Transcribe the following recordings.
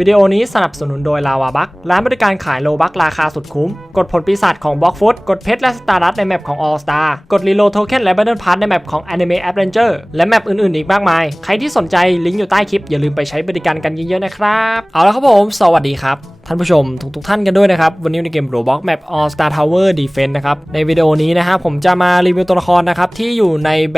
วิดีโอนี้สนับสนุนโดยลาวาบัคร้านบริการขายโลบัคราคาสุดคุ้ม กดผลปีศาจของบล็อกฟุตกดเพชรและสตาร์ดัสในแมปของ All Star กดรีโลโทเค็นและบัตเดิลพาร์ในแมปของ Anime Adventure และแมปอื่นๆ อีกมากมาย ใครที่สนใจลิงก์อยู่ใต้คลิปอย่าลืมไปใช้บริการกันเยอะๆนะครับ เอาละครับผม สวัสดีครับ ท่านผู้ชมทุกๆท่านกันด้วยนะครับ วันนี้ในเกม Roblox Map All Star Tower Defense นะครับ ในวิดีโอนี้นะฮะผมจะมารีวิวตัวละครนะครับที่อยู่ในแบ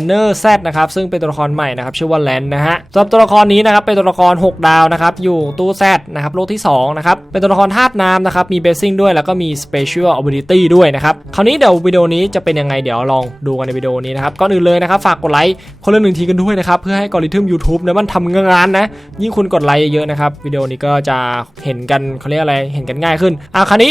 นเนอร์ Z นะครับซึ่งเป็นตัวละครใหม่นะครับชื่อว่าแลนนะฮะสำหรับตัวละครนี้นะครับเป็นตัวละคร 6 ดาวนะครับอยู่ตู้ Z นะครับโลกที่2นะครับเป็นตัวละครธาตุน้ำนะครับมีเบสซิ่งด้วยแล้วก็มี Special Ability ด้วยนะครับคราวนี้เดี๋ยววิดีโอนี้จะเป็นยังไงเดี๋ยวลองดูกันในวิดีโอนี้นะครับก่อนอื่นเลยนะครับฝากกดไลค์คนละหนึ่งทีกันด้วยนะครับเพื่อให้กริทึม YouTube เนี่ยมันทำงานนะยิ่งคุณกดไลค์เยอะนะครับวิดีโอนี้ก็จะเห็นกันเขาเรียกอะไรเห็นกันง่ายขึ้นอะคราวนี้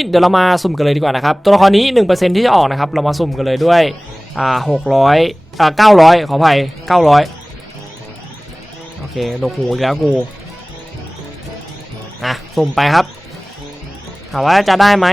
เดี๋ยวเรามาสุ่มกันเลยดีกว่านะครับตัวละครนี้ 1%ที่จะออกนะครับเรามาสุ่มกันเลยด้วยอ่า600อ่า900ขออภัย900โอเคดกหูอีกแล้วกูอะสุ่มไปครับถามว่าจะได้ไหม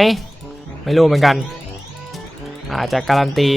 ไม่รู้เหมือนกัน อาจจะการันตี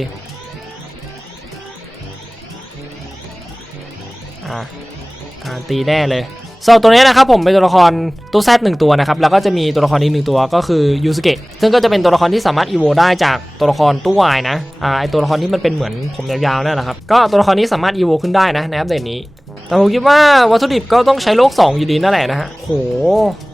อะการันตีแน่เลย สำหรับตัวนี้นะครับผมเป็นตัวละครตัวแซดหนึ่งตัวนะครับแล้วก็จะมีตัวละครอีกหนึ่งตัวก็คือยูสเกะซึ่งก็จะเป็นตัวละครที่สามารถอีโวได้จากตัวละครตู้วายนะอ่าไอตัวละครที่มันเป็นเหมือนผมยาวๆนั่นแหละครับก็ตัวละครนี้สามารถอีโวขึ้นได้นะในอัปเดตนี้ แต่ผมคิดว่าวัตถุดิบก็ต้องใช้โลก 2 อยู่ดีนั่นแหละนะฮะโห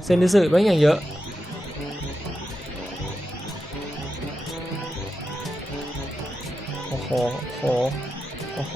เซนดิสึไม่อย่างเยอะโอ้โหโอ้โหโอ้โห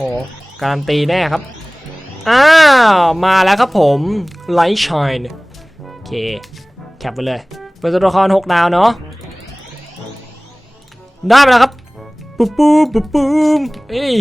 การันตีแน่ครับ อ้าว มาแล้วครับผม Light Shine โอเค แคปไปเลย เป็นตัวละคร6ดาวเนาะได้มาแล้วครับปุ๊บปุ๊บปุ๊บปุ๊บเอ้ย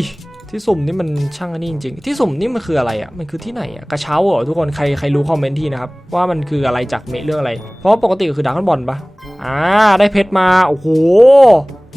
ที่สุ่มนี่มันช่างอันนี้จริงๆ ที่สุ่มนี่มันคืออะไรอะ มันคือที่ไหนอะ กระเช้าเหรอทุกคน ใครใครรู้คอมเมนต์ที่นะครับ ว่ามันคืออะไรจากเมะเรื่องอะไร เพราะว่าปกติก็คือดาร์กบอลปะอ่า ได้เพชรมา โอ้โห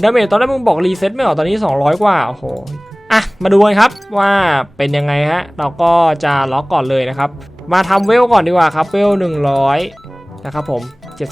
ดาเมจตอนแรกมึงบอกรีเซ็ตไม่เหรอ ตอนนี้ 200 กว่า โอ้โห อะมาดูกันครับว่าเป็นยังไงฮะเราก็จะล็อกก่อนเลยนะครับ มาทำเวลก่อนดีกว่าครับเวล100 นะครับผม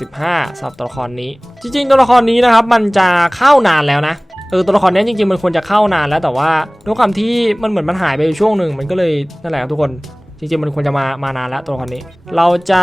75สำหรับตัวละครนี้ จริง ๆ ตัวละครนี้นะครับมันจะเข้านานแล้วนะเออตัวละครนี้จริงๆมันควรจะเข้านานแล้วแต่ว่าด้วยความที่มันเหมือนมันหายไปช่วงหนึ่งมันก็เลยนั่นแหละครับทุกคนจริงๆมันควรจะมามานานแล้วตัวละครนี้ เราจะ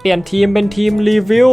เปลี่ยนทีมเป็นทีมรีวิว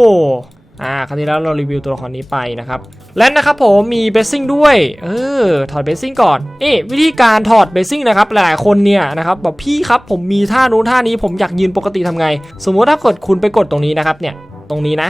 อ่าครั้งที่แล้วเรารีวิวตัวละครนี้ไปนะครับ และนะครับผมมีเบสซิ่งด้วย เออ ถอดเบสซิ่งก่อนเอ๊ะวิธีการถอดเบสซิ่งนะครับหลายๆคนเนี่ยนะครับบอกพี่ครับผมมีท่านู้นท่านี้ผมอยากยืนปกติทำไง สมมุติถ้าเกิดคุณไปกดตรงนี้นะครับเนี่ยตรงนี้นะ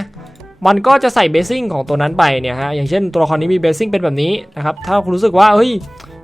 มันก็จะใส่เบสซิ่งของตัวนั้นไปเนี่ยฮะอย่างเช่นตัวละครนี้มีเบสซิ่งเป็นแบบนี้นะครับถ้าคุณรู้สึกว่าเฮ้ย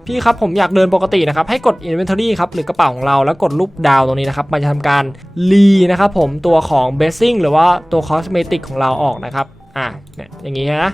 พี่ครับผมอยากเดินปกตินะครับให้กด Inventory ครับหรือกระเป๋าของเราแล้วกดรูปดาวตรงนี้นะครับมันจะทำการรีนะครับผมตัวของ b a s i n g หรือว่าตัว Cosmetic ของเราออกนะครับอะเนี่ยอย่างนี้นะ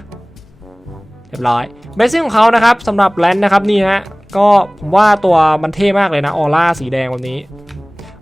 เรียบร้อยเบสซิ่งของเขานะครับสำหรับแลนด์นะครับนี่ฮะก็ผมว่าตัวมันเท่มากเลยนะออร่าสีแดงวันนี้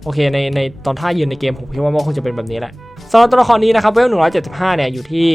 อเคในในตอนท่ายืนในเกมผมคิดว่ามันคงจะเป็นแบบนี้แหละสำหรับตัวละครนี้นะครับเวล175 เนี่ยอยู่ที่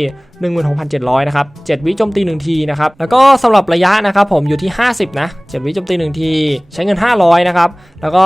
16,700 นะครับ 7 วิโจมตี 1 ทีนะครับ แล้วก็สำหรับระยะนะครับผมอยู่ที่ 50 นะ 7 วิโจมตี 1 ที ใช้เงิน 500 นะครับ แล้วก็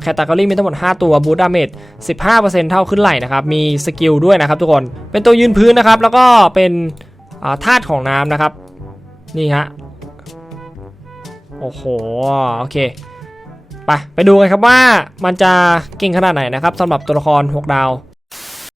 แคตตากรีมีทั้งหมด 5 ตัวบูดาเมจ15%เท่าขึ้นไหลนะครับ มีสกิลด้วยนะครับทุกคน เป็นตัวยืนพื้นนะครับ แล้วก็เป็นาธาตุของน้ำนะครับ นี่ฮะ โอ้โห โอเค ไปไปดูกันครับว่ามันจะเก่งขนาดไหนนะครับสำหรับตัวละคร 6 ดาว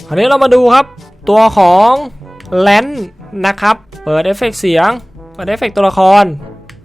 คราวนี้เรามาดูครับ ตัวของแลนนะครับ เปิดเอฟเฟกต์เสียง เปิดเอฟเฟกต์ตัวละคร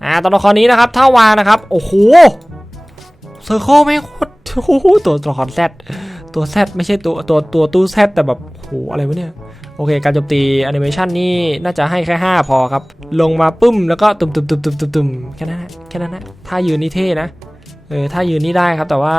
อ่าตัวละครนี้นะครับถ้าวางนะครับ โอ้โหเซอร์เคิลไม่โคตรโอ้โหตัวตัวละครแซดตัวแซดไม่ใช่ตัวตัวตัวตู้แซดแต่แบบโอ้โหอะไรวะเนี่ยโอเค การโจมตีแอนิเมชันนี่น่าจะให้แค่ 5 พอครับ ลงมาปึ้มแล้วก็ตุ่มตุ่มตุ่มตุ่มตุ่มแค่นั้นแค่นั้นนะถ้ายืนนี่เท่นะ เออถ้ายืนนี่ได้ครับ แต่ว่า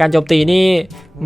การโจมตีนี่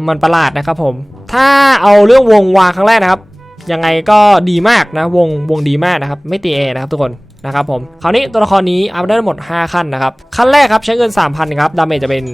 มันประหลาดนะครับผม ถ้าเอาเรื่องวงวางครั้งแรกนะครับ ยังไงก็ดีมากนะวงวงดีมากนะครับ ไม่ตีเอนะครับทุกคนนะครับผม คราวนี้ตัวละครนี้อัพได้ทั้งหมด 5 ขั้นนะครับ ขั้นแรกครับใช้เงิน 3,000ครับ ดาเมจจะเป็น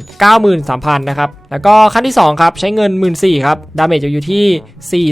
93,000นะครับ แล้วก็ขั้นที่ 2 ครับ ใช้เงิน 14,000ครับ ดาเมจจะอยู่ที่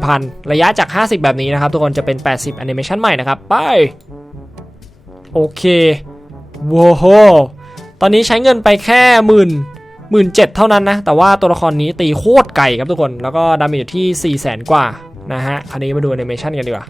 474,000 ระยะจาก 50 แบบนี้นะครับ ทุกคนจะเป็น 80แอนิเมชันใหม่นะครับ ไป โอเคว้าว ตอนนี้ใช้เงินไปแค่หมื่นหมื่นเจ็ดเท่านั้นนะ แต่ว่าตัวละครนี้ตีโคตรไก่ครับทุกคน แล้วก็ดาเมจอยู่ที่4ี่แสนกว่านะฮะ คราวนี้มาดูแอนิเมชันกันดีกว่า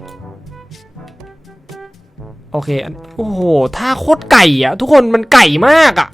โอเค โอ้โห ท่าโคตรไก่อะทุกคนมันไก่มากอะ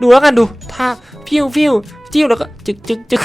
ดูแล้วกันดู ท่าฟิวฟิวจิ้วแล้วก็จึกจึกจึก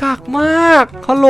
กากมากฮัลโหล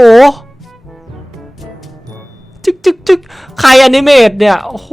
จึกจึกจึกใครอนิเมตเนี่ย โอ้โห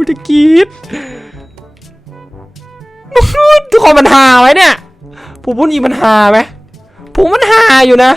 กูจะกรีดทุกคนมันหาไว้เนี่ยผมพูดจริงมันหาไหมผมมันหาอยู่นะ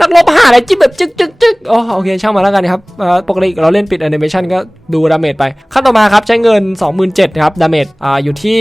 นักรบหาอะไรจิ้มแบบจึ๊กจึ๊กจึ๊กอ๋อโอเคช่างมาแล้วกันนะครับปกติเราเล่นปิดแอนิเมชันก็ดูดาเมจไปขั้นต่อมาครับใช้เงิน 27,000ครับดาเมจอ่าอยู่ที่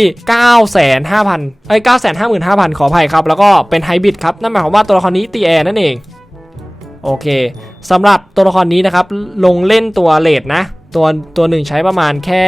9,500เอ้ย955,000 ขออภัยครับ แล้วก็เป็นไฮบริดครับ นั่นหมายความว่าตัวละครนี้ตีแอร์นั่นเอง โอเคสำหรับตัวละครนี้นะครับลงเล่นตัวเลดนะ ตัวตัวหนึ่งใช้ประมาณแค่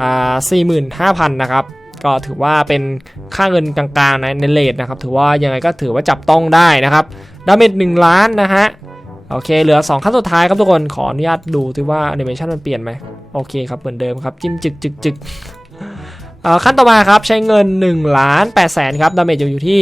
อ่า45,000นะครับก็ถือว่าเป็นค่าเงินกลางๆนะในเลทนะครับถือว่ายังไงก็ถือว่าจับต้องได้นะครับดาเมจหนึ่งล้านนะฮะโอเค เหลือ 2 ขั้นสุดท้ายครับทุกคนขออนุญาตดูที่ว่าแอนิเมชันมันเปลี่ยนไหมโอเคครับเหมือนเดิมครับ จิ้มจึกจึกจึกอ่อขั้นต่อมาครับใช้เงิน1ล้าน8แสนครับดาเมจอยู่ที่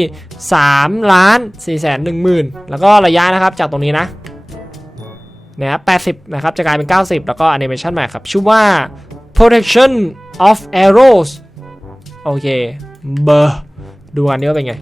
3ล้าน4แสน1หมื่นแล้วก็ระยะนะครับจากตรงนี้นะ นะครับ 80 นะครับ จะกลายเป็น 90 แล้วก็แอนิเมชันใหม่ครับ ชื่อว่า protection of arrows โอเค เบอร์ดูอันนี้ว่าเป็นไง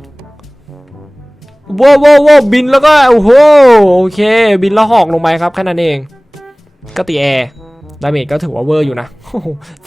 ว้าวว้าวว้าวบินแล้วก็ โอ้โห โอเค บินแล้วหอกลงไปครับ แค่นั้นเอง ก็ตีแอร์ดาเมจก็ถือว่าเวอร์อยู่นะ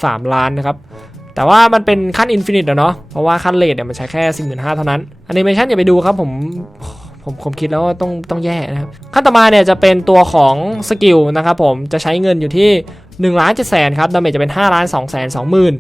สามล้านนะครับ แต่ว่ามันเป็นขั้นอินฟินิตอะเนาะ เพราะว่าขั้นเลทเนี่ยมันใช้แค่สี่หมื่นห้าเท่านั้นแอนิเมชันอย่าไปดูครับผม ผมผมคิดแล้วว่าต้องต้องแย่นะครับขั้นต่อมาเนี่ยจะเป็นตัวของสกิลนะครับผมจะใช้เงินอยู่ที่1ล้าน7แสนครับดาเมจจะเป็น5ล้าน2แสน2หมื่น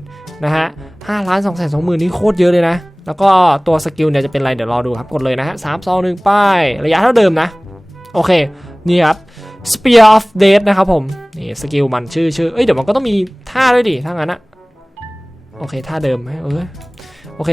นะฮะ5ล้าน2แสน2หมื่นนี่โคตรเยอะเลยนะ แล้วก็ตัวสกิลเนี่ยจะเป็นอะไรเดี๋ยวรอดูครับกดเลยนะฮะสามสองหนึ่งป้าย ระยะเท่าเดิมนะ โอเค นี่ครับ Spear of Death นะครับผม นี่สกิลมันชื่อชื่อเอ้ยเดี๋ยวมันก็ต้องมีท่าด้วยดิถ้างั้นอะโอเคท่าเดิมไหมเออโอเค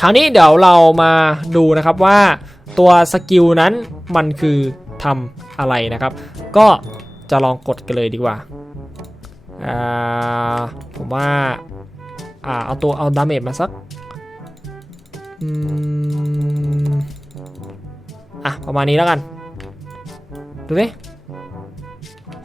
คราวนี้เดี๋ยวเรามาดูนะครับว่า ตัวสกิลนั้นมันคือทำอะไรนะครับ ก็จะลองกดกันเลยดีกว่าผมว่าอาเอาตัวเอาดาเมจมาสักอะประมาณนี้แล้วกัน ดูสิ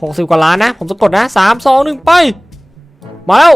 หกสิบกว่าล้านนะ ผมจะกดนะสามสองหนึ่งไป มาแล้ว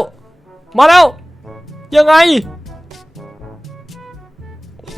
มาแล้ว ยังไงโห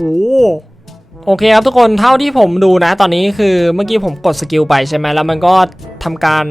โอเคครับทุกคนเท่าที่ผมดูนะ ตอนนี้คือเมื่อกี้ผมกดสกิลไปใช่ไหมแล้วมันก็ทำการ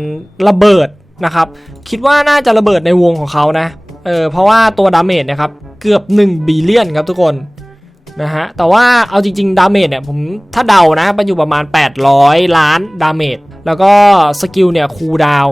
ระเบิดนะครับ คิดว่าน่าจะระเบิดในวงของเขานะเออเพราะว่าตัวดาเมจนะครับเกือบ1บิลเลียนครับทุกคน นะฮะ แต่ว่าเอาจริง ๆ ดาเมจเนี่ยผมถ้าเดานะมันอยู่ประมาณ 800 ล้านดาเมจ แล้วก็สกิลเนี่ยคูดาว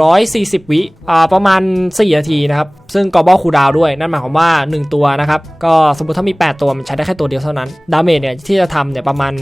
240 วิอ่าประมาณ 4 นาทีนะครับ ซึ่งกอบอลคูดาวด้วย นั่นหมายความว่า 1 ตัวนะครับ ก็สมมติถ้ามี 8 ตัวมันใช้ได้แค่ตัวเดียวเท่านั้น ดาเมจเนี่ยที่จะทำเนี่ยประมาณ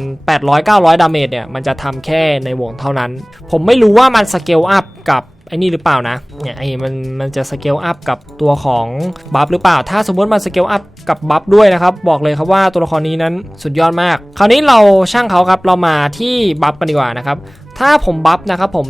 800-900 ดาเมจเนี่ยมันจะทำแค่ในวงเท่านั้น ผมไม่รู้ว่ามันสเกลอัพกับ ไอ้นี่หรือเปล่านะเนี่ยไอ้มันมันจะสเกลอัพกับตัวของบัฟหรือเปล่า ถ้าสมมติมันสเกลอัพกับบัฟด้วยนะครับ บอกเลยครับว่าตัวละครนี้นั้นสุดยอดมาก คราวนี้เราช่างเขาครับเรามาที่บัฟกันดีกว่านะครับ ถ้าผมบัฟนะครับผม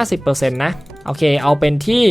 250%นะโอเค เอาเป็นที่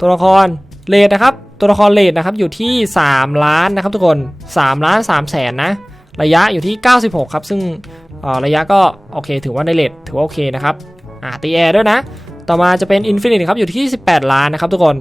ตัวละครเลดนะครับ ตัวละครเลดนะครับอยู่ที่ 3 ล้านนะครับทุกคน 3 ล้าน3แสนนะ ระยะอยู่ที่ 96 ครับ ซึ่งระยะก็โอเค ถือว่าในเลดถือว่าโอเคนะครับอ่าตีแอร์ด้วยนะ ต่อมาจะเป็นอินฟินิตครับอยู่ที่ 18 ล้านนะครับทุกคน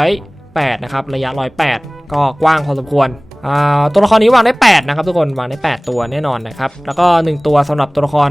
108 นะครับ ระยะ 108 ก็กว้างพอสมควรอ่าตัวละครนี้วางได้ 8 นะครับทุกคนวางได้ 8 ตัวแน่นอนนะครับ แล้วก็ 1 ตัวสำหรับตัวละคร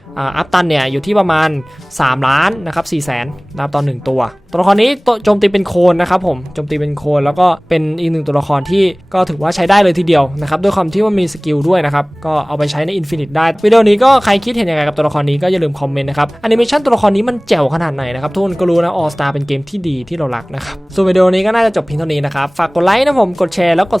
อัพตันเนี่ยอยู่ที่ประมาณ 3 ล้านนะครับ4แสนนะครับต่อ1ตัว ตัวละครนี้โจมตีเป็นโคนนะครับผมโจมตีเป็นโคนแล้วก็เป็นอีกหนึ่งตัวละครที่ก็ถือว่าใช้ได้เลยทีเดียวนะครับด้วยความที่ว่ามีสกิลด้วยนะครับก็เอาไปใช้ใน Infinite ได้วิดีโอนี้ก็ใครคิดเห็นยังไงกับตัวละครนี้ก็อย่าลืมคอมเมนต์นะครับแอนิเมชันตัวละครนี้มันแจ๋วขนาดไหนนะครับทุกคนก็รู้นะ All Star เป็นเกมที่ดีที่เรารักนะครับส่วนวิดีโอนี้ก็น่าจะจบเพียงเท่านี้นะครับฝากกดไลค์นะผมกดแชร์แล้วกด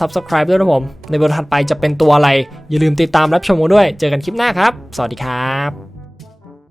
Subscribe ด้วยนะผมในวิดีโอถัดไปจะเป็นตัวอะไร อย่าลืมติดตามรับชมกันด้วย เจอกันคลิปหน้าครับ สวัสดีครับ